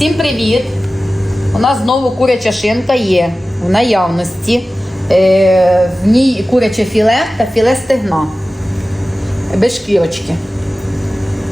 Усім привіт! У нас знову куряча шинка є в наявності. Е, в ній куряче філе та філе стегна. Без шкірочки.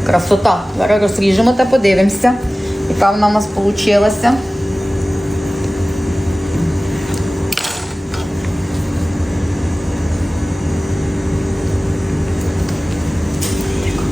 Красота. Зараз розріжемо та подивимося, яка вона у нас вийшла. Яка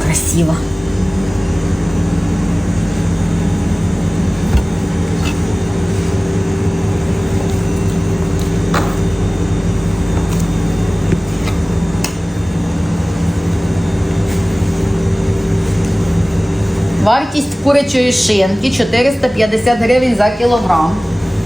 Вартість курячої шинки 450 гривень за кілограм.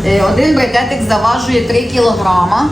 Е, Один брикетик заважує 3 кілограма.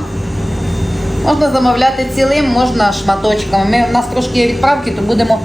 Можна замовляти цілим, можна шматочками. Ми, у нас трошки відправки, то будемо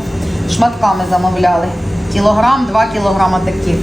шматками замовляли. Кілограм, 2 кілограма таких.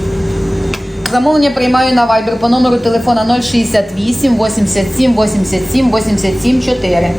Замовлення приймаю на Viber по номеру телефона 068 87 87 87 4.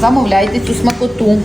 Замовляйте цю смакоту.